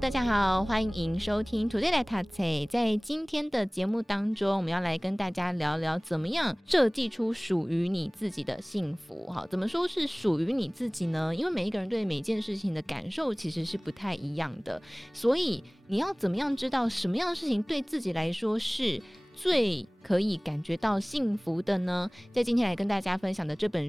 大家好，欢迎收听《Today 来读册》。在今天的节目当中，我们要来跟大家聊聊怎么样设计出属于你自己的幸福。好，怎么说是属于你自己呢？因为每一个人对每件事情的感受其实是不太一样的，所以你要怎么样知道什么样的事情对自己来说是最可以感觉到幸福的呢？在今天来跟大家分享的这本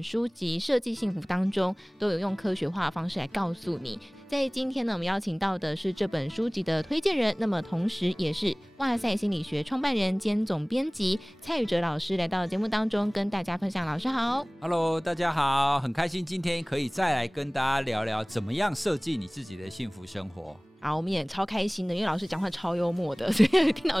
书籍《设计幸福》当中，都有用科学化的方式来告诉你。在今天呢，我们邀请到的是这本书籍的推荐人，那么同时也是哇塞心理学创办人兼总编辑蔡宇哲老师，来到节目当中跟大家分享。老师好，Hello，大家好，很开心今天可以再来跟大家聊聊怎么样设计你自己的幸福生活。啊，我们也超开心的，因为老师讲话超幽默的，所以听老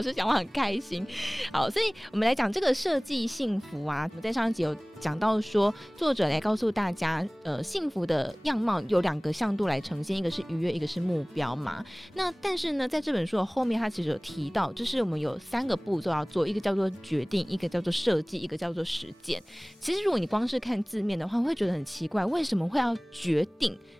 师讲话很开心。好，所以我们来讲这个设计幸福啊。我们在上一集有讲到说，作者来告诉大家，呃，幸福的样貌有两个向度来呈现，一个是愉悦，一个是目标嘛。那但是呢，在这本书的后面，他其实有提到，就是我们有三个步骤要做，一个叫做决定，一个叫做设计，一个叫做实践。其实如果你光是看字面的话，会觉得很奇怪，为什么会要决定？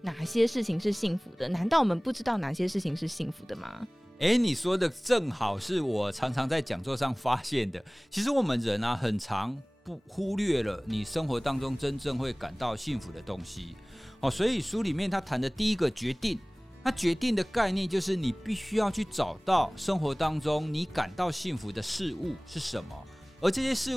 哪些事情是幸福的？难道我们不知道哪些事情是幸福的吗？诶，你说的正好是我常常在讲座上发现的。其实我们人啊，很常不忽略了你生活当中真正会感到幸福的东西。哦，所以书里面他谈的第一个决定，他决定的概念就是你必须要去找到生活当中你感到幸福的事物是什么，而这些事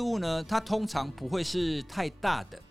物呢，它通常不会是太大的。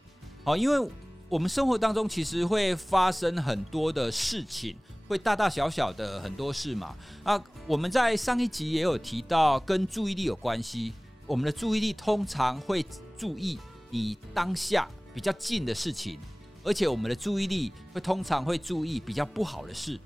哦，因为。我们生活当中其实会发生很多的事情，会大大小小的很多事嘛。啊，我们在上一集也有提到，跟注意力有关系。我们的注意力通常会注意你当下比较近的事情，而且我们的注意力会通常会注意比较不好的事。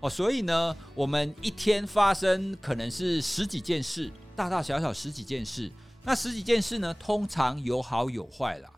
哦，所以呢，我们一天发生可能是十几件事，大大小小十几件事。那十几件事呢，通常有好有坏啦。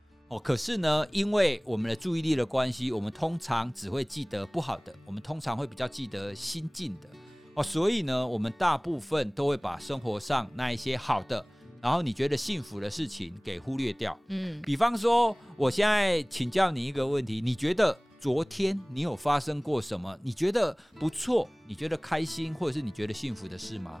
哦，可是呢，因为我们的注意力的关系，我们通常只会记得不好的，我们通常会比较记得心境的。哦，所以呢，我们大部分都会把生活上那一些好的，然后你觉得幸福的事情给忽略掉。嗯，比方说，我现在请教你一个问题，你觉得昨天你有发生过什么？你觉得不错，你觉得开心，或者是你觉得幸福的事吗？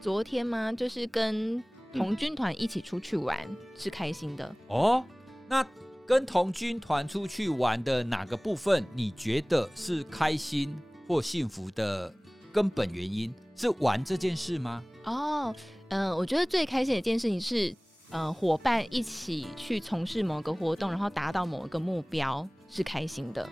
昨天吗？就是跟童军团一起出去玩，嗯，是开心的。哦，那。跟童军团出去玩的哪个部分，你觉得是开心或幸福的根本原因？是玩这件事吗？哦，嗯、我觉得最开心的一件事情是，呃，伙伴一起去从事某个活动，然后达到某一个目标，是开心的。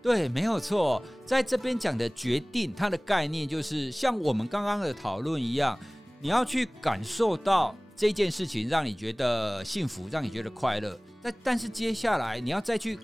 对，没有错。在这边讲的决定，它的概念就是像我们刚刚的讨论一样，你要去感受到这件事情让你觉得幸福，让你觉得快乐。但但是接下来你要再去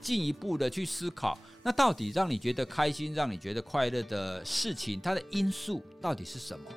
进一步的去思考，那到底让你觉得开心、让你觉得快乐的事情，它的因素到底是什么？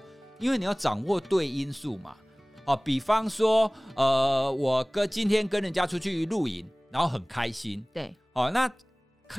因为你要掌握对因素嘛。哦，比方说，呃，我跟今天跟人家出去露营，然后很开心。对。哦，那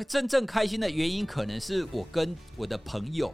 真正开心的原因，可能是我跟我的朋友，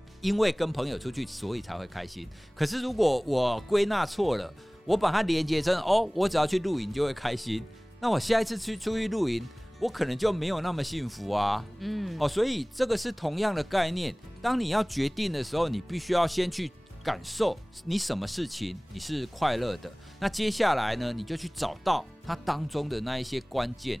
因为跟朋友出去，所以才会开心。可是如果我归纳错了，我把它连接成哦，我只要去露营就会开心。那我下一次去出去露营，我可能就没有那么幸福啊。嗯，哦，所以这个是同样的概念。当你要决定的时候，你必须要先去感受你什么事情你是快乐的。那接下来呢，你就去找到它当中的那一些关键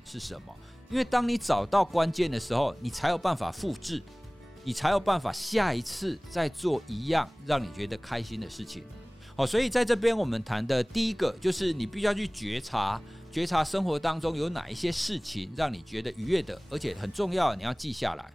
是什么。因为当你找到关键的时候，你才有办法复制，你才有办法下一次再做一样让你觉得开心的事情。好，所以在这边我们谈的第一个就是你必须要去觉察。觉察生活当中有哪一些事情让你觉得愉悦的，而且很重要，你要记下来。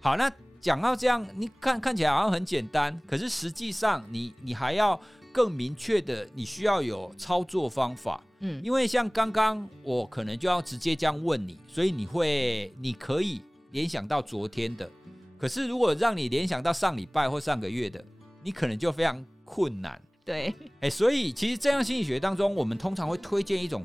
好，那讲到这样，你看看起来好像很简单，可是实际上你你还要更明确的，你需要有操作方法。嗯，因为像刚刚我可能就要直接这样问你，所以你会你可以联想到昨天的，可是如果让你联想到上礼拜或上个月的，你可能就非常困难。对，哎，所以其实这样心理学当中，我们通常会推荐一种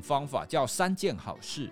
方法，叫三件好事。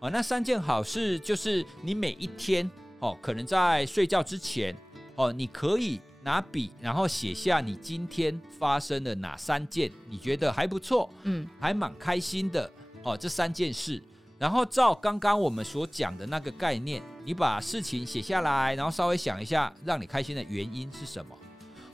啊，那三件好事就是你每一天哦，可能在睡觉之前哦，你可以拿笔，然后写下你今天发生的哪三件你觉得还不错，嗯，还蛮开心的哦，这三件事。然后照刚刚我们所讲的那个概念，你把事情写下来，然后稍微想一下，让你开心的原因是什么？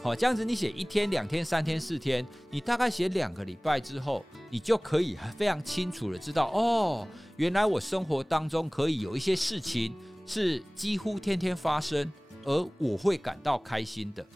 好，这样子你写一天、两天、三天、四天，你大概写两个礼拜之后，你就可以非常清楚的知道，哦，原来我生活当中可以有一些事情是几乎天天发生，而我会感到开心的。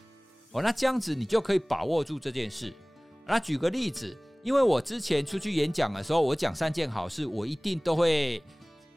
哦，那这样子你就可以把握住这件事。那举个例子。因为我之前出去演讲的时候，我讲三件好事，我一定都会，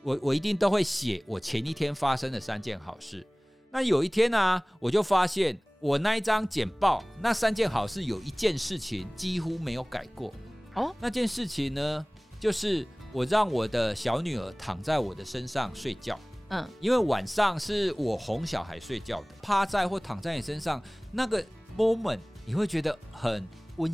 我我一定都会写我前一天发生的三件好事。那有一天呢、啊，我就发现我那一张简报，那三件好事有一件事情几乎没有改过。哦，那件事情呢，就是我让我的小女儿躺在我的身上睡觉。嗯，因为晚上是我哄小孩睡觉的，趴在或躺在你身上，那个 moment 你会觉得很温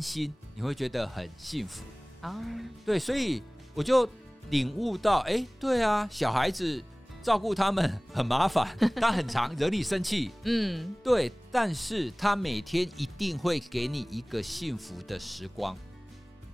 馨。你会觉得很幸福啊，oh. 对，所以我就领悟到，哎，对啊，小孩子照顾他们很麻烦，他很常惹你生气，嗯，对，但是他每天一定会给你一个幸福的时光，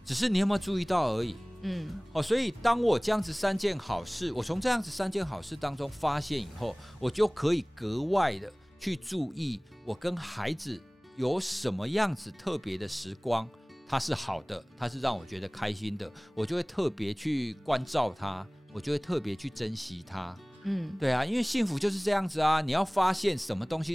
只是你有没有注意到而已，嗯，哦，所以当我这样子三件好事，我从这样子三件好事当中发现以后，我就可以格外的去注意我跟孩子有什么样子特别的时光。它是好的，它是让我觉得开心的，我就会特别去关照他，我就会特别去珍惜他。嗯，对啊，因为幸福就是这样子啊，你要发现什么东西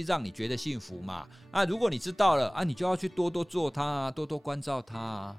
让你觉得幸福嘛。啊，如果你知道了啊，你就要去多多做它啊，多多关照它啊。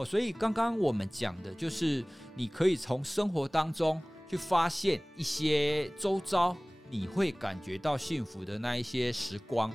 哦，所以刚刚我们讲的就是，你可以从生活当中去发现一些周遭你会感觉到幸福的那一些时光。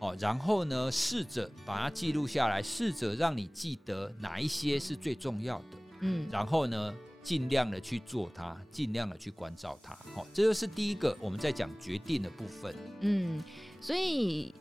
哦，然后呢，试着把它记录下来，试着让你记得哪一些是最重要的，嗯，然后呢，尽量的去做它，尽量的去关照它，好，这就是第一个我们在讲决定的部分。嗯，所以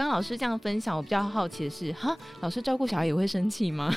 刚老师这样分享，我比较好奇的是，哈，老师照顾小孩也会生气吗？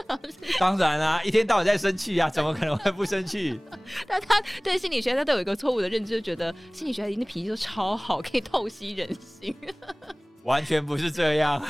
当然啊，一天到晚在生气啊，怎么可能会不生气？但他对心理学他都有一个错误的认知，就觉得心理学家的脾气都超好，可以透析人心。完全不是这样，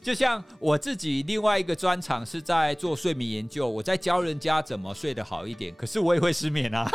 就像我自己另外一个专长是在做睡眠研究，我在教人家怎么睡得好一点，可是我也会失眠啊。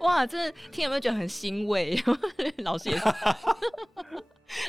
哇，真的听有没有觉得很欣慰？老师也是。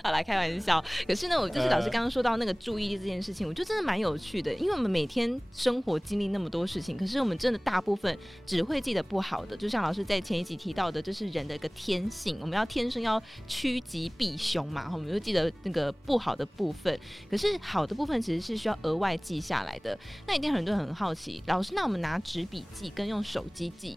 好，来开玩笑。可是呢，我就是老师刚刚说到那个注意力这件事情，我觉得真的蛮有趣的。因为我们每天生活经历那么多事情，可是我们真的大部分只会记得不好的。就像老师在前一集提到的，这是人的一个天性，我们要天生要趋吉避凶嘛，我们就记得那个不好的部分。可是好的部分其实是需要额外记下来的。那一定很多人很好奇，老师，那我们拿纸笔记跟用手机记、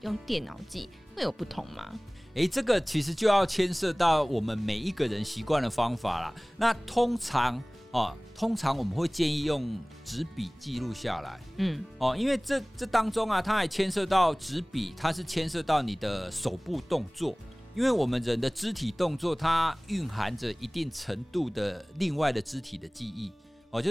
用电脑记会有不同吗？诶，这个其实就要牵涉到我们每一个人习惯的方法啦。那通常哦，通常我们会建议用纸笔记录下来。嗯，哦，因为这这当中啊，它还牵涉到纸笔，它是牵涉到你的手部动作。因为我们人的肢体动作，它蕴含着一定程度的另外的肢体的记忆。哦，就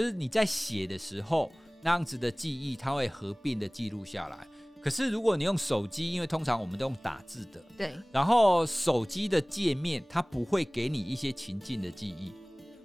是你在写的时候，那样子的记忆，它会合并的记录下来。可是如果你用手机，因为通常我们都用打字的，对，然后手机的界面它不会给你一些情境的记忆，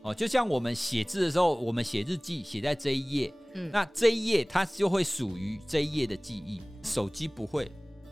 哦，就像我们写字的时候，我们写日记写在这一页，嗯，那这一页它就会属于这一页的记忆，手机不会，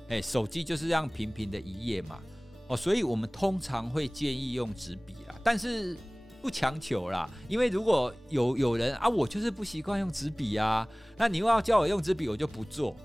哎，手机就是这样平平的一页嘛，哦，所以我们通常会建议用纸笔啦，但是不强求啦，因为如果有有人啊，我就是不习惯用纸笔啊，那你又要叫我用纸笔，我就不做。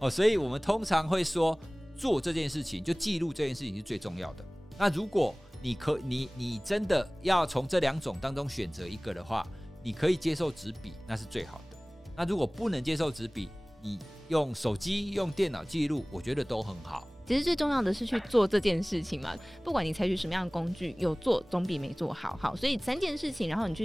哦，所以我们通常会说，做这件事情就记录这件事情是最重要的。那如果你可你你真的要从这两种当中选择一个的话，你可以接受纸笔，那是最好的。那如果不能接受纸笔，你用手机、用电脑记录，我觉得都很好。其实最重要的是去做这件事情嘛，不管你采取什么样的工具，有做总比没做好。好，所以三件事情，然后你去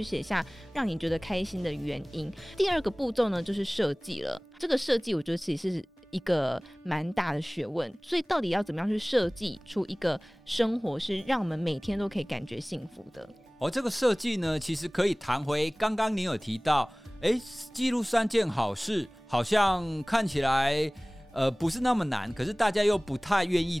写下让你觉得开心的原因。第二个步骤呢，就是设计了。这个设计，我觉得其实是。一个蛮大的学问，所以到底要怎么样去设计出一个生活，是让我们每天都可以感觉幸福的？哦，这个设计呢，其实可以谈回刚刚你有提到，诶，记录三件好事，好像看起来呃不是那么难，可是大家又不太愿意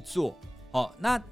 做。哦，那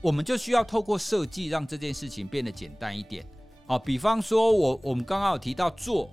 我们就需要透过设计让这件事情变得简单一点。哦，比方说我我们刚刚有提到做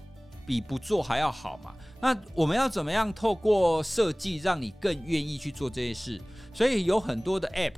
比不做还要好嘛，那我们要怎么样透过设计让你更愿意去做这些事？所以有很多的 App，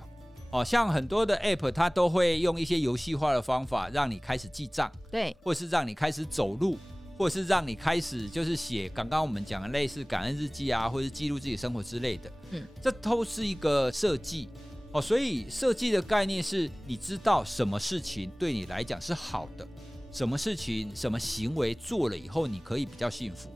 哦，像很多的 App 它都会用一些游戏化的方法让你开始记账，对，或是让你开始走路，或是让你开始就是写刚刚我们讲的类似感恩日记啊，或是记录自己生活之类的，嗯，这都是一个设计。哦，所以设计的概念是你知道什么事情对你来讲是好的，什么事情、什么行为做了以后你可以比较幸福。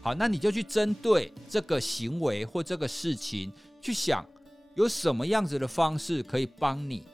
好，那你就去针对这个行为或这个事情去想，有什么样子的方式可以帮你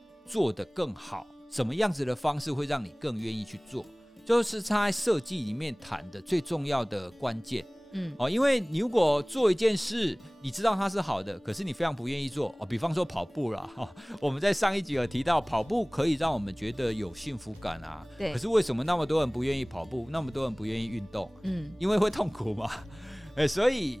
做得更好，什么样子的方式会让你更愿意去做，就是他在设计里面谈的最重要的关键。嗯，哦，因为你如果做一件事，你知道它是好的，可是你非常不愿意做哦。比方说跑步啦，哈，我们在上一集有提到，跑步可以让我们觉得有幸福感啊。对。可是为什么那么多人不愿意跑步？那么多人不愿意运动？嗯，因为会痛苦嘛。哎，所以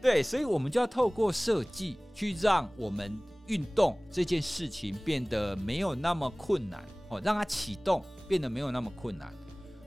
对，所以我们就要透过设计去让我们运动这件事情变得没有那么困难哦，让它启动变得没有那么困难。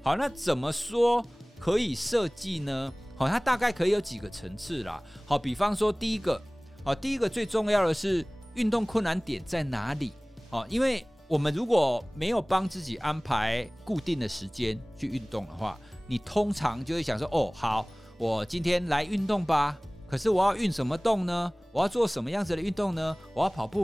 好，那怎么说可以设计呢？好，它大概可以有几个层次啦。好，比方说第一个，好，第一个最重要的是运动困难点在哪里？好，因为我们如果没有帮自己安排固定的时间去运动的话，你通常就会想说，哦，好，我今天来运动吧。可是我要运什么动呢？我要做什么样子的运动呢？我要跑步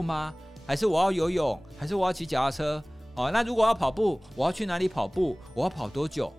吗？还是我要游泳？还是我要骑脚踏车？好，那如果要跑步，我要去哪里跑步？我要跑多久？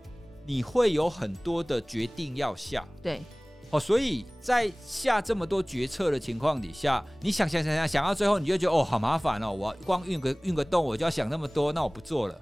你会有很多的决定要下，对，哦，所以在下这么多决策的情况底下，你想想想想想到最后，你就觉得哦，好麻烦哦，我光运个运个动，我就要想那么多，那我不做了。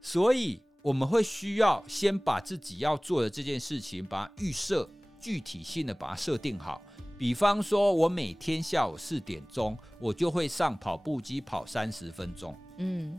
所以我们会需要先把自己要做的这件事情，把它预设具体性的把它设定好。比方说，我每天下午四点钟，我就会上跑步机跑三十分钟。嗯。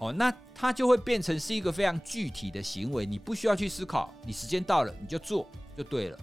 哦，那它就会变成是一个非常具体的行为，你不需要去思考，你时间到了你就做就对了。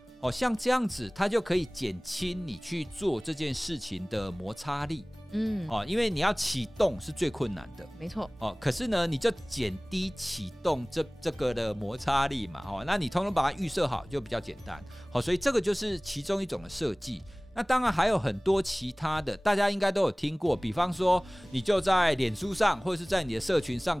哦，像这样子，它就可以减轻你去做这件事情的摩擦力。嗯，哦，因为你要启动是最困难的，没错。哦，可是呢，你就减低启动这这个的摩擦力嘛。哦，那你通通把它预设好就比较简单。好，所以这个就是其中一种的设计。那当然还有很多其他的，大家应该都有听过。比方说，你就在脸书上或者是在你的社群上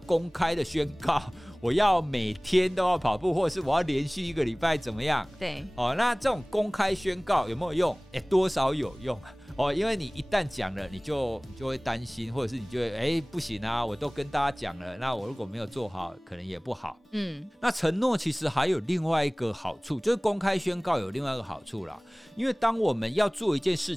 公开的宣告，我要每天都要跑步，或者是我要连续一个礼拜怎么样？对，哦，那这种公开宣告有没有用？诶，多少有用。哦，因为你一旦讲了，你就你就会担心，或者是你就会哎不行啊，我都跟大家讲了，那我如果没有做好，可能也不好。嗯，那承诺其实还有另外一个好处，就是公开宣告有另外一个好处啦。因为当我们要做一件事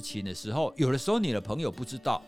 情的时候，有的时候你的朋友不知道，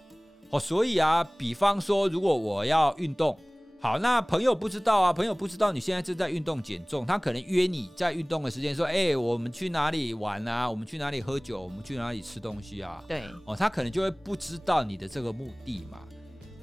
哦，所以啊，比方说，如果我要运动。好，那朋友不知道啊，朋友不知道你现在正在运动减重，他可能约你在运动的时间说，哎、欸，我们去哪里玩啊？我们去哪里喝酒？我们去哪里吃东西啊？对，哦，他可能就会不知道你的这个目的嘛。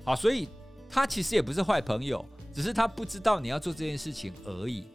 好，所以他其实也不是坏朋友，只是他不知道你要做这件事情而已。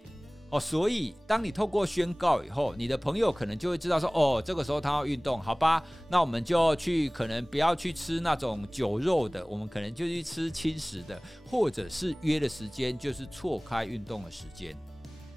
哦，所以当你透过宣告以后，你的朋友可能就会知道说，哦，这个时候他要运动，好吧？那我们就去，可能不要去吃那种酒肉的，我们可能就去吃轻食的，或者是约的时间就是错开运动的时间。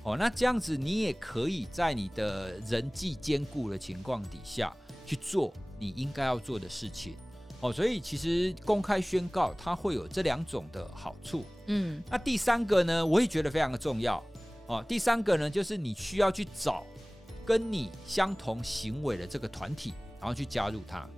哦，那这样子你也可以在你的人际兼顾的情况底下去做你应该要做的事情。哦，所以其实公开宣告它会有这两种的好处。嗯，那第三个呢，我也觉得非常的重要。哦，第三个呢，就是你需要去找跟你相同行为的这个团体，然后去加入它。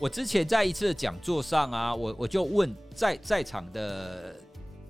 我之前在一次讲座上啊，我我就问在在场的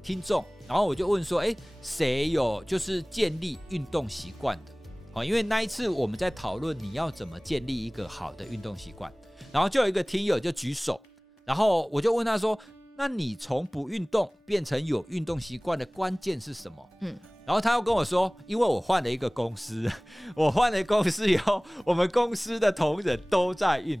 听众，然后我就问说，诶，谁有就是建立运动习惯的？哦，因为那一次我们在讨论你要怎么建立一个好的运动习惯，然后就有一个听友就举手，然后我就问他说，那你从不运动变成有运动习惯的关键是什么？嗯。然后他又跟我说，因为我换了一个公司，我换了公司以后，我们公司的同仁都在运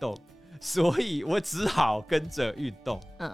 动，所以我只好跟着运动。嗯，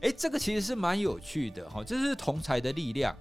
哎，这个其实是蛮有趣的哈，这是同才的力量。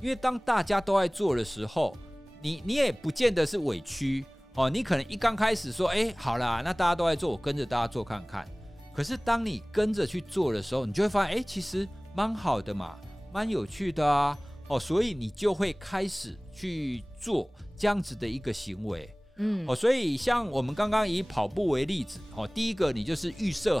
因为当大家都在做的时候，你你也不见得是委屈哦。你可能一刚开始说，哎，好啦，那大家都在做，我跟着大家做看看。可是当你跟着去做的时候，你就会发现，哎，其实蛮好的嘛，蛮有趣的啊。哦，所以你就会开始去做这样子的一个行为。嗯，哦，所以像我们刚刚以跑步为例子，哦，第一个你就是预设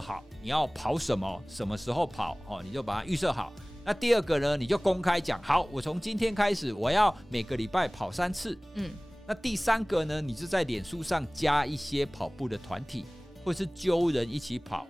好你要跑什么，什么时候跑，哦，你就把它预设好。那第二个呢，你就公开讲，好，我从今天开始，我要每个礼拜跑三次。嗯，那第三个呢，你就在脸书上加一些跑步的团体，或是揪人一起跑。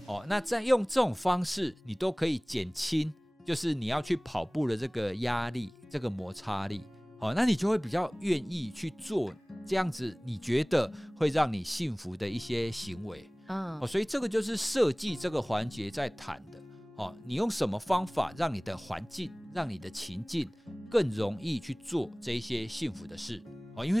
哦，那再用这种方式，你都可以减轻，就是你要去跑步的这个压力，这个摩擦力。好，那你就会比较愿意去做这样子，你觉得会让你幸福的一些行为。嗯，哦，所以这个就是设计这个环节在谈的。哦，你用什么方法让你的环境、让你的情境更容易去做这一些幸福的事？哦，因为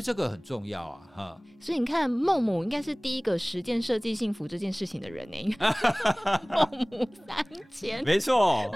这个很重要啊，哈。所以你看，孟母应该是第一个实践设计幸福这件事情的人呢。孟母三迁，没错，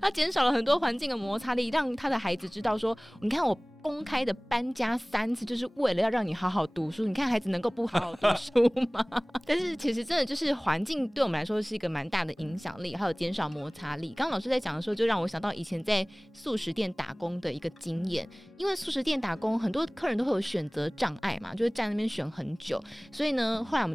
他减少了很多环境的摩擦力，让他的孩子知道说，你看我。公开的搬家三次，就是为了要让你好好读书。你看孩子能够不好好读书吗？但是其实真的就是环境对我们来说是一个蛮大的影响力，还有减少摩擦力。刚刚老师在讲的时候，就让我想到以前在素食店打工的一个经验。因为素食店打工，很多客人都会有选择障碍嘛，就是站那边选很久。所以呢，后来我们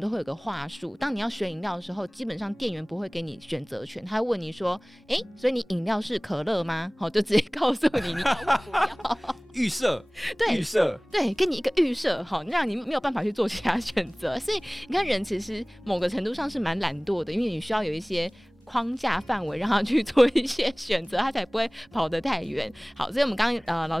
都会有个话术：当你要选饮料的时候，基本上店员不会给你选择权，他会问你说：“哎、欸，所以你饮料是可乐吗？”好，就直接告诉你你要不要。预设，对，预设，对，给你一个预设，好，让你没有办法去做其他选择。所以你看，人其实某个程度上是蛮懒惰的，因为你需要有一些。框架范围让他去 做一些选择，他才不会跑得太远。好，所以我们刚刚呃老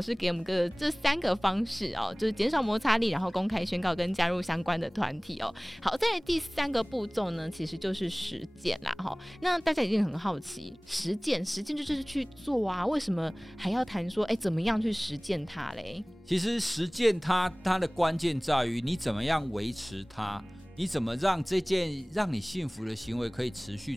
师给我们个这三个方式哦，就是减少摩擦力，然后公开宣告跟加入相关的团体哦。好，在第三个步骤呢，其实就是实践啦。哈，那大家一定很好奇，实践实践就是去做啊，为什么还要谈说哎怎么样去实践它嘞？其实实践它它的关键在于你怎么样维持它。你怎么让这件让你幸福的行为可以持续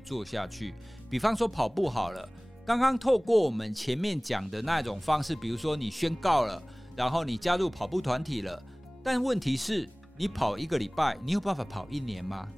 做下去？比方说跑步好了，刚刚透过我们前面讲的那种方式，比如说你宣告了，然后你加入跑步团体了，但问题是，你跑一个礼拜，你有办法跑一年吗？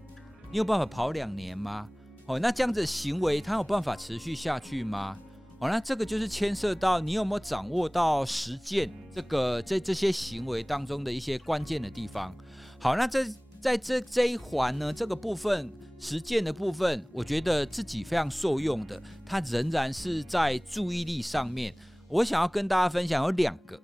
你有办法跑两年吗？哦，那这样子行为，它有办法持续下去吗？哦，那这个就是牵涉到你有没有掌握到实践这个在这些行为当中的一些关键的地方。好，那这。在这这一环呢，这个部分实践的部分，我觉得自己非常受用的，它仍然是在注意力上面。我想要跟大家分享有两个，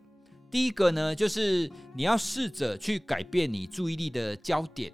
第一个呢，就是你要试着去改变你注意力的焦点。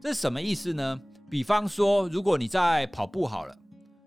这是什么意思呢？比方说，如果你在跑步好了，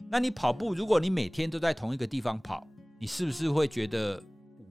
那你跑步，如果你每天都在同一个地方跑，你是不是会觉得？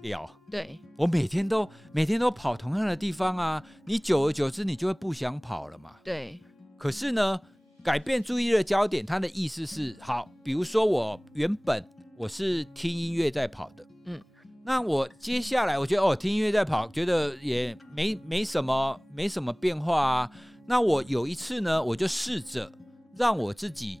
了，对，我每天都每天都跑同样的地方啊，你久而久之你就会不想跑了嘛。对，可是呢，改变注意力的焦点，它的意思是好，比如说我原本我是听音乐在跑的，嗯，那我接下来我觉得哦，听音乐在跑，觉得也没没什么没什么变化啊。那我有一次呢，我就试着让我自己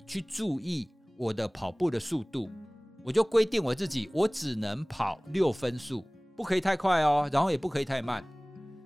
去注意我的跑步的速度。我就规定我自己，我只能跑六分速，不可以太快哦，然后也不可以太慢。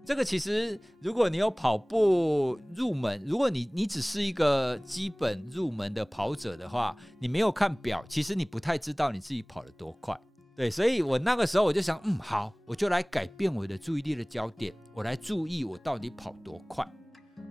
这个其实，如果你有跑步入门，如果你你只是一个基本入门的跑者的话，你没有看表，其实你不太知道你自己跑得多快。对，所以我那个时候我就想，嗯，好，我就来改变我的注意力的焦点，我来注意我到底跑多快。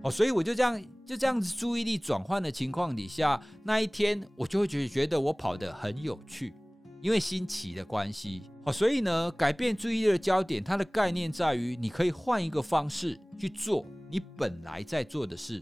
哦，所以我就这样就这样子注意力转换的情况底下，那一天我就会觉觉得我跑得很有趣。因为新奇的关系，好，所以呢，改变注意力的焦点，它的概念在于，你可以换一个方式去做你本来在做的事，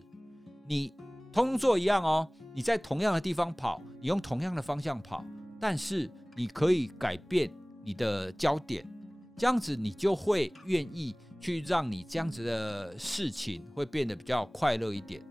你通通做一样哦，你在同样的地方跑，你用同样的方向跑，但是你可以改变你的焦点，这样子你就会愿意去让你这样子的事情会变得比较快乐一点。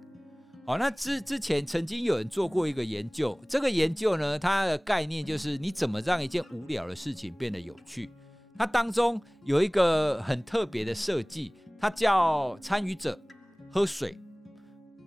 好，那之之前曾经有人做过一个研究，这个研究呢，它的概念就是你怎么让一件无聊的事情变得有趣。它当中有一个很特别的设计，它叫参与者喝水，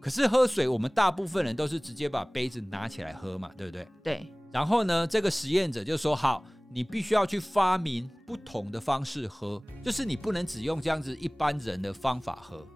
可是喝水，我们大部分人都是直接把杯子拿起来喝嘛，对不对？对。然后呢，这个实验者就说：“好，你必须要去发明不同的方式喝，就是你不能只用这样子一般人的方法喝。”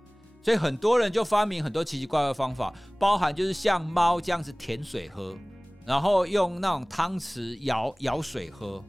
所以很多人就发明很多奇奇怪怪的方法，包含就是像猫这样子舔水喝，然后用那种汤匙舀舀水喝。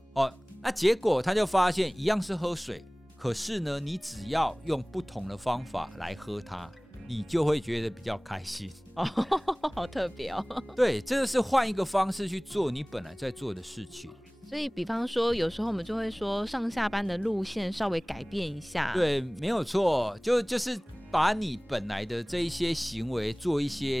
哦，那结果他就发现一样是喝水，可是呢，你只要用不同的方法来喝它。你就会觉得比较开心哦，好特别哦。对，这个是换一个方式去做你本来在做的事情。所以，比方说，有时候我们就会说，上下班的路线稍微改变一下。对，没有错，就就是把你本来的这一些行为做一些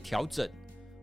调整。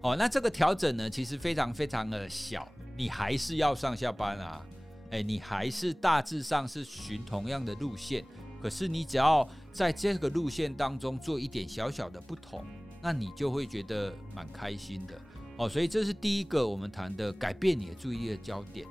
哦，那这个调整呢，其实非常非常的小，你还是要上下班啊。哎，你还是大致上是循同样的路线。可是你只要在这个路线当中做一点小小的不同，那你就会觉得蛮开心的哦。所以这是第一个我们谈的改变你的注意力的焦点。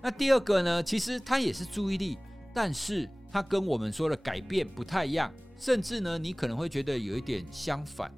那第二个呢，其实它也是注意力，但是它跟我们说的改变不太一样，甚至呢，你可能会觉得有一点相反。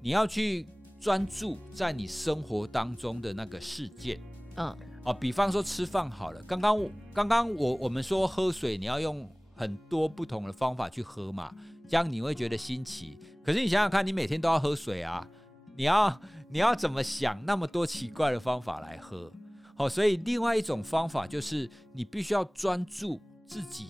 你要去专注在你生活当中的那个事件，嗯，哦，比方说吃饭好了。刚刚刚刚我我们说喝水，你要用。很多不同的方法去喝嘛，这样你会觉得新奇。可是你想想看，你每天都要喝水啊，你要你要怎么想那么多奇怪的方法来喝？好，所以另外一种方法就是你必须要专注自己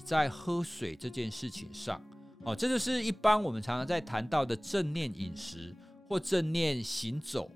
在喝水这件事情上。哦，这就是一般我们常常在谈到的正念饮食或正念行走。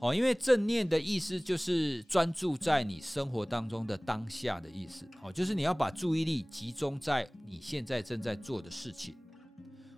哦，因为正念的意思就是专注在你生活当中的当下的意思。哦，就是你要把注意力集中在你现在正在做的事情。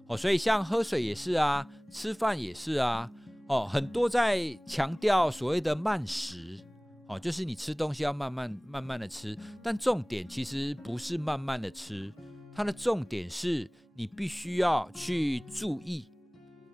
哦，所以像喝水也是啊，吃饭也是啊。哦，很多在强调所谓的慢食。哦，就是你吃东西要慢慢慢慢的吃，但重点其实不是慢慢的吃，它的重点是你必须要去注意。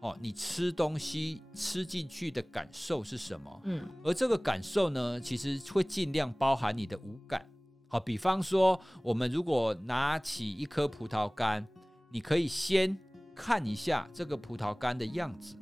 哦，你吃东西吃进去的感受是什么？嗯，而这个感受呢，其实会尽量包含你的五感。好，比方说，我们如果拿起一颗葡萄干，你可以先看一下这个葡萄干的样子，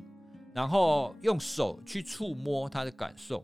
然后用手去触摸它的感受，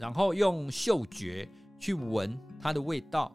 然后用嗅觉去闻它的味道，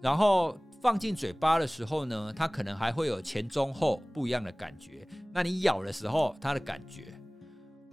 然后放进嘴巴的时候呢，它可能还会有前中后不一样的感觉。那你咬的时候，它的感觉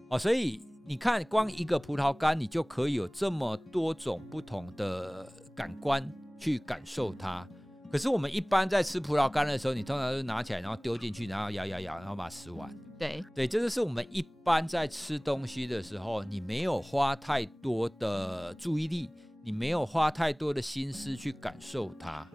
哦，所以你看，光一个葡萄干，你就可以有这么多种不同的感官去感受它。可是我们一般在吃葡萄干的时候，你通常都拿起来，然后丢进去，然后咬咬咬，然后把它吃完。对对，这就是我们一般在吃东西的时候，你没有花太多的注意力，你没有花太多的心思去感受它。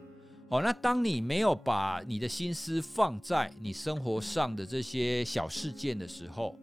哦，那当你没有把你的心思放在你生活上的这些小事件的时候，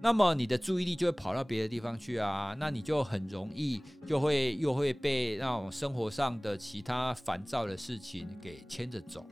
那么你的注意力就会跑到别的地方去啊，那你就很容易就会又会被那种生活上的其他烦躁的事情给牵着走。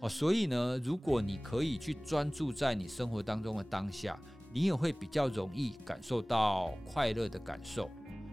哦，所以呢，如果你可以去专注在你生活当中的当下，你也会比较容易感受到快乐的感受。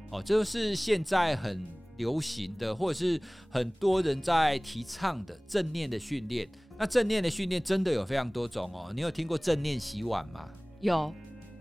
哦，这就是现在很。流行的，或者是很多人在提倡的正念的训练。那正念的训练真的有非常多种哦。你有听过正念洗碗吗？有，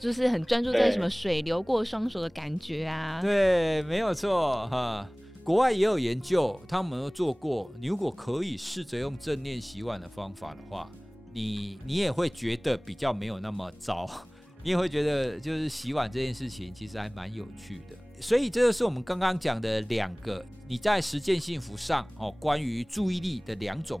就是很专注在什么水流过双手的感觉啊。对，没有错哈。国外也有研究，他们都做过。你如果可以试着用正念洗碗的方法的话，你你也会觉得比较没有那么糟。你也会觉得，就是洗碗这件事情其实还蛮有趣的。所以这就是我们刚刚讲的两个你在实践幸福上哦，关于注意力的两种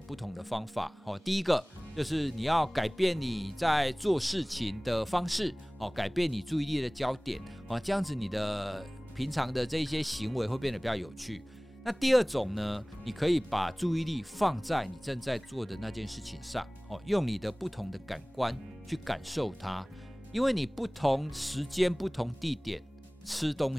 不同的方法哦。第一个就是你要改变你在做事情的方式哦，改变你注意力的焦点哦，这样子你的平常的这些行为会变得比较有趣。那第二种呢，你可以把注意力放在你正在做的那件事情上哦，用你的不同的感官去感受它，因为你不同时间、不同地点。吃东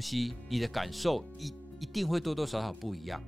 西，你的感受一一定会多多少少不一样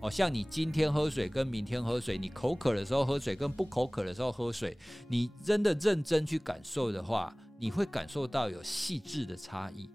哦。像你今天喝水跟明天喝水，你口渴的时候喝水跟不口渴的时候喝水，你真的认真去感受的话，你会感受到有细致的差异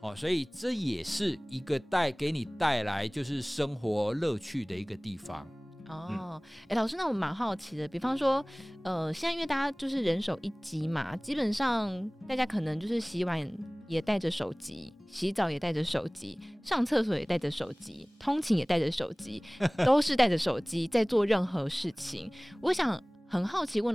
哦。所以这也是一个带给你带来就是生活乐趣的一个地方哦，哎、老师，那我蛮好奇的，比方说，呃，现在因为大家就是人手一机嘛，基本上大家可能就是洗碗也带着手机，洗澡也带着手机，上厕所也带着手机，通勤也带着手机，都是带着手机在做任何事情。我想很好奇问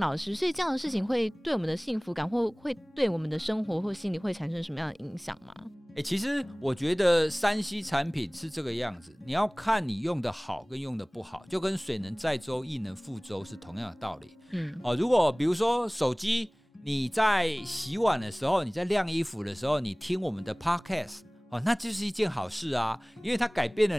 老师，所以这样的事情会对我们的幸福感，或会对我们的生活或心理会产生什么样的影响吗？欸，其实我觉得三 C 产品是这个样子，你要看你用的好跟用的不好，就跟水能载舟，亦能覆舟是同样的道理。嗯，哦，如果比如说手机，你在洗碗的时候，你在晾衣服的时候，你听我们的 Podcast，哦，那就是一件好事啊，因为它改变了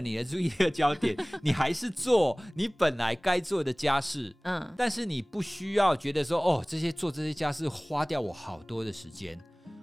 你的注意力的焦点，你还是做你本来该做的家事，嗯，但是你不需要觉得说，哦，这些做这些家事花掉我好多的时间。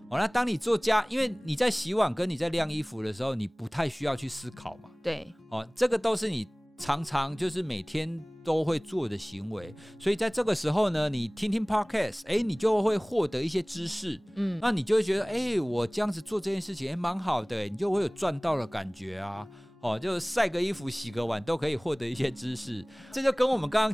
哦，那当你做家，因为你在洗碗跟你在晾衣服的时候，你不太需要去思考嘛。对，哦，这个都是你常常就是每天都会做的行为，所以在这个时候呢，你听听 podcast，哎，你就会获得一些知识，嗯，那你就会觉得，哎，我这样子做这件事情，哎，蛮好的，你就会有赚到的感觉啊。哦，就晒个衣服、洗个碗都可以获得一些知识，这就跟我们刚刚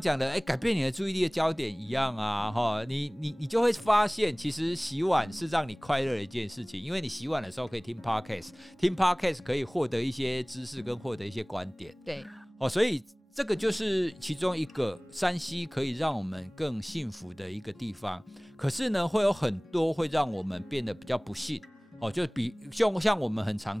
讲的，哎，改变你的注意力的焦点一样啊！哈，你你你就会发现，其实洗碗是让你快乐的一件事情，因为你洗碗的时候可以听 podcast，听 podcast 可以获得一些知识跟获得一些观点。对，哦，所以这个就是其中一个山西可以让我们更幸福的一个地方。可是呢，会有很多会让我们变得比较不幸。哦，就比就像我们很常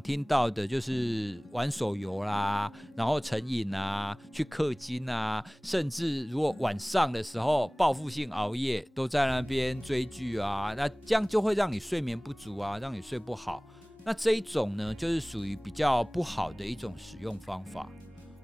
听到的，就是玩手游啦，然后成瘾啊，去氪金啊，甚至如果晚上的时候报复性熬夜，都在那边追剧啊，那这样就会让你睡眠不足啊，让你睡不好。那这一种呢，就是属于比较不好的一种使用方法。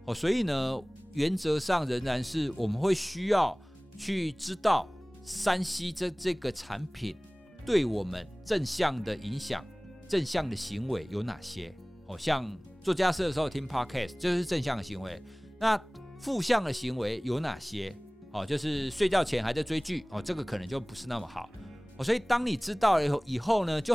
哦，所以呢，原则上仍然是我们会需要去知道 3C 这这个产品。对我们正向的影响、正向的行为有哪些？哦，像做家事的时候听 podcast，就是正向的行为。那负向的行为有哪些？哦，就是睡觉前还在追剧，哦，这个可能就不是那么好。哦，所以当你知道了以后，以后呢，就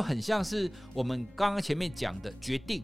很像是我们刚刚前面讲的决定，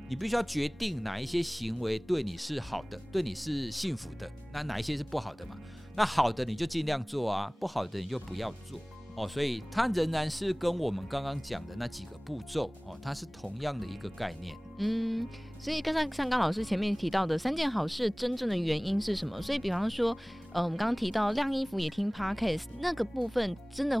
你必须要决定哪一些行为对你是好的，对你是幸福的，那哪一些是不好的嘛？那好的你就尽量做啊，不好的你就不要做。哦，所以它仍然是跟我们刚刚讲的那几个步骤哦，它是同样的一个概念。嗯，所以刚才像刚老师前面提到的三件好事，真正的原因是什么？所以比方说，呃，我们刚刚提到晾衣服也听 Podcast 那个部分，真的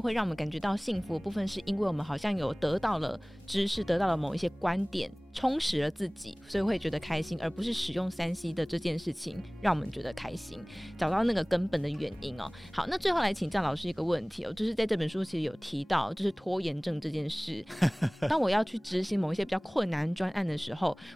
会让我们感觉到幸福的部分，是因为我们好像有得到了知识，得到了某一些观点。充实了自己，所以会觉得开心，而不是使用三 C 的这件事情让我们觉得开心，找到那个根本的原因哦。好，那最后来请教老师一个问题哦，就是在这本书其实有提到，就是拖延症这件事。当我要去执行某一些比较困难专案的时候，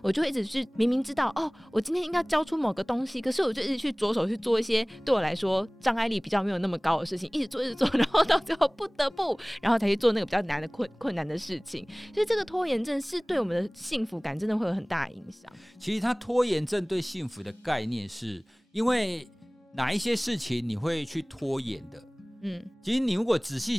我就会一直是明明知道哦，我今天应该交出某个东西，可是我就一直去着手去做一些对我来说障碍力比较没有那么高的事情，一直做一直做，然后到最后不得不，然后才去做那个比较难的困困难的事情。所以这个拖延症是对我们的幸福感真的会有很大的影响。其实，他拖延症对幸福的概念是，因为哪一些事情你会去拖延的？嗯，其实你如果仔细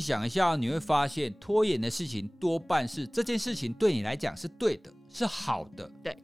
想一下，你会发现拖延的事情多半是这件事情对你来讲是对的，是好的。对。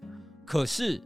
可是，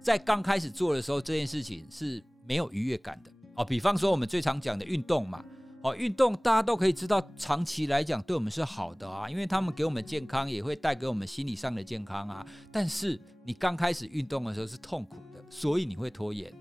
在刚开始做的时候，这件事情是没有愉悦感的。哦，比方说我们最常讲的运动嘛。哦，运动大家都可以知道，长期来讲对我们是好的啊，因为他们给我们健康，也会带给我们心理上的健康啊。但是你刚开始运动的时候是痛苦的，所以你会拖延。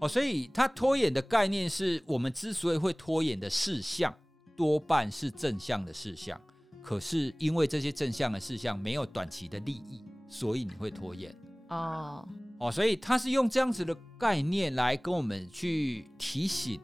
哦，所以它拖延的概念是我们之所以会拖延的事项，多半是正向的事项。可是因为这些正向的事项没有短期的利益，所以你会拖延。哦哦，所以他是用这样子的概念来跟我们去提醒。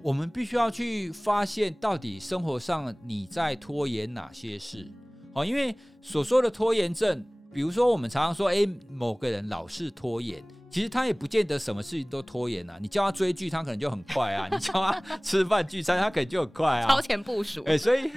我们必须要去发现，到底生活上你在拖延哪些事？好，因为所说的拖延症，比如说我们常常说，诶，某个人老是拖延，其实他也不见得什么事情都拖延啊。你叫他追剧，他可能就很快啊；你叫他吃饭聚餐，他可能就很快啊。超前部署。诶，所以，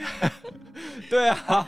对啊，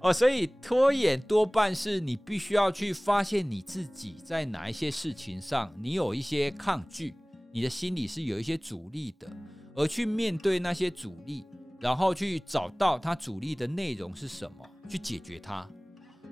哦，所以拖延多半是你必须要去发现你自己在哪一些事情上，你有一些抗拒。你的心里是有一些阻力的，而去面对那些阻力，然后去找到它阻力的内容是什么，去解决它。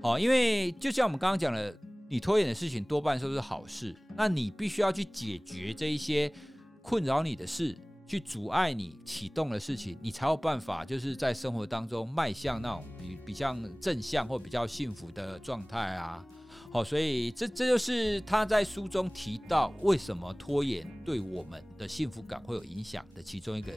好，因为就像我们刚刚讲的，你拖延的事情多半都是好事。那你必须要去解决这一些困扰你的事，去阻碍你启动的事情，你才有办法就是在生活当中迈向那种比比较正向或比较幸福的状态啊。好，所以这这就是他在书中提到为什么拖延对我们的幸福感会有影响的其中一个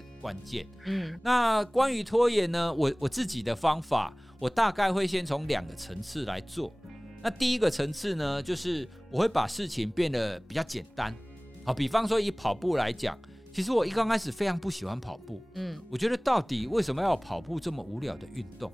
关键。嗯，那关于拖延呢，我我自己的方法，我大概会先从两个层次来做。那第一个层次呢，就是我会把事情变得比较简单。好，比方说以跑步来讲，其实我一刚开始非常不喜欢跑步。嗯，我觉得到底为什么要跑步这么无聊的运动？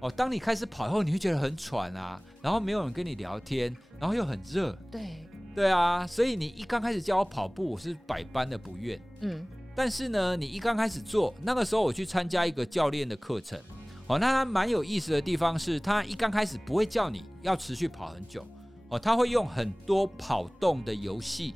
哦，当你开始跑以后，你会觉得很喘啊，然后没有人跟你聊天，然后又很热。对，对啊，所以你一刚开始叫我跑步，我是百般的不愿。嗯，但是呢，你一刚开始做，那个时候我去参加一个教练的课程。哦，那他蛮有意思的地方是，他一刚开始不会叫你要持续跑很久。哦，他会用很多跑动的游戏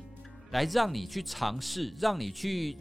来让你去尝试，让你去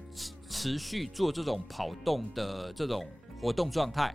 持续做这种跑动的这种活动状态。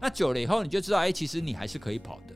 那久了以后，你就知道，哎，其实你还是可以跑的，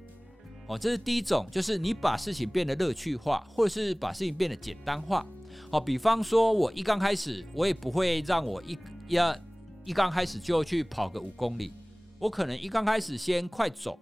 哦，这是第一种，就是你把事情变得乐趣化，或者是把事情变得简单化，哦，比方说，我一刚开始，我也不会让我一要一刚开始就去跑个五公里，我可能一刚开始先快走，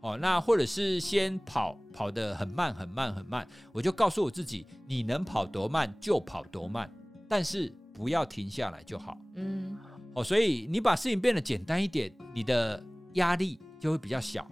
哦，那或者是先跑跑得很慢很慢很慢，我就告诉我自己，你能跑多慢就跑多慢，但是不要停下来就好，嗯。哦，所以你把事情变得简单一点，你的压力就会比较小。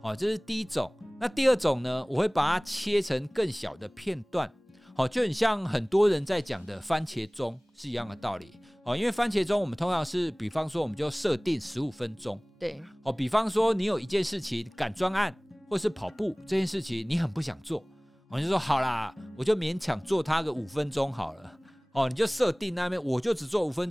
哦，这是第一种。那第二种呢？我会把它切成更小的片段。好，就很像很多人在讲的番茄钟是一样的道理。哦，因为番茄钟我们通常是，比方说我们就设定十五分钟。对。哦，比方说你有一件事情赶专案或是跑步这件事情，你很不想做，我就说好啦，我就勉强做它个五分钟好了。哦，你就设定那边，我就只做五分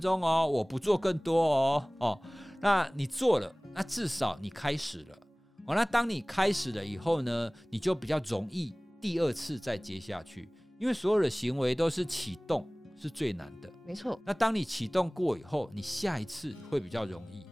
钟哦，我不做更多哦。哦，那你做了，那至少你开始了。哦，那当你开始了以后呢，你就比较容易第二次再接下去，因为所有的行为都是启动是最难的。没错。那当你启动过以后，你下一次会比较容易。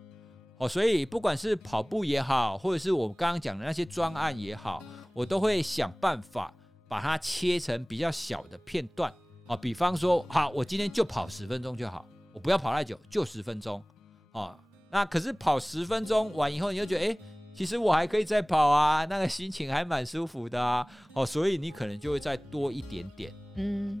哦，所以不管是跑步也好，或者是我刚刚讲的那些专案也好，我都会想办法把它切成比较小的片段。啊，比方说，好，我今天就跑十分钟就好，我不要跑太久，就十分钟。啊，那可是跑十分钟完以后，你就觉得，哎，其实我还可以再跑啊，那个心情还蛮舒服的啊。哦，所以你可能就会再多一点点。嗯，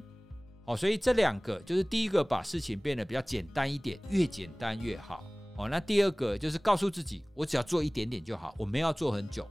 所以这两个就是第一个，把事情变得比较简单一点，越简单越好。哦，那第二个就是告诉自己，我只要做一点点就好，我没有要做很久。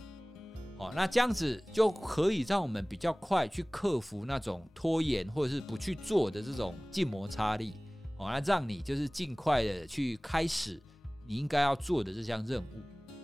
哦，那这样子就可以让我们比较快去克服那种拖延或者是不去做的这种静摩擦力。哦，那让你就是尽快的去开始你应该要做的这项任务。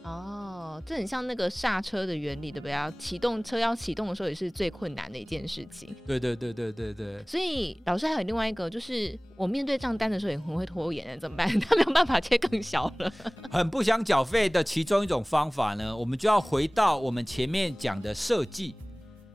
哦，这很像那个刹车的原理，对不对？要启动车要启动的时候也是最困难的一件事情。对对对对对对。所以老师还有另外一个，就是我面对账单的时候也很会拖延，怎么办？他没有办法切更小了。很不想缴费的其中一种方法呢，我们就要回到我们前面讲的设计。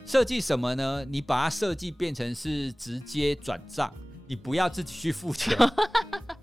设计什么呢？你把它设计变成是直接转账，你不要自己去付钱。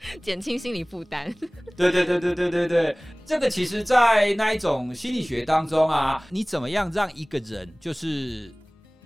减轻心理负担。对对对对对对对，这个其实，在那一种心理学当中啊，你怎么样让一个人就是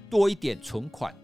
多一点存款？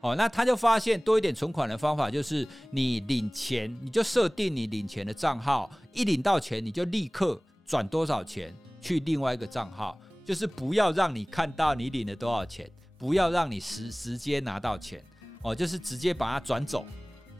哦，那他就发现多一点存款的方法就是，你领钱，你就设定你领钱的账号，一领到钱你就立刻转多少钱去另外一个账号，就是不要让你看到你领了多少钱，不要让你实直接拿到钱，哦，就是直接把它转走。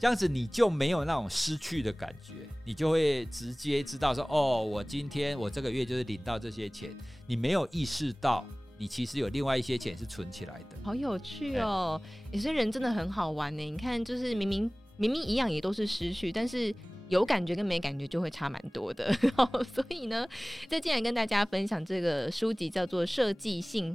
这样子你就没有那种失去的感觉，你就会直接知道说，哦，我今天我这个月就是领到这些钱，你没有意识到你其实有另外一些钱是存起来的。好有趣哦，有些人真的很好玩呢。你看，就是明明明明一样也都是失去，但是。有感觉跟没感觉就会差蛮多的，所以呢，在进来跟大家分享这个书籍叫做《设计幸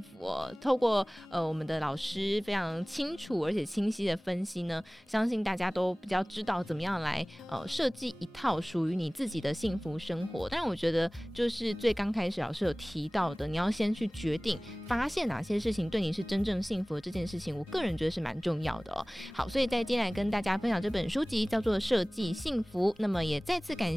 福》哦。透过呃我们的老师非常清楚而且清晰的分析呢，相信大家都比较知道怎么样来呃设计一套属于你自己的幸福生活。但是我觉得就是最刚开始老师有提到的，你要先去决定发现哪些事情对你是真正幸福这件事情，我个人觉得是蛮重要的哦。好，所以在进来跟大家分享这本书籍叫做《设计幸福》。那那么也再次感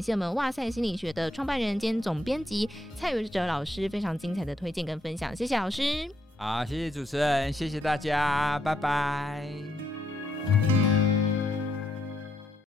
谢我们哇塞心理学的创办人兼总编辑蔡宇哲老师非常精彩的推荐跟分享，谢谢老师，好，谢谢主持人，谢谢大家，拜拜。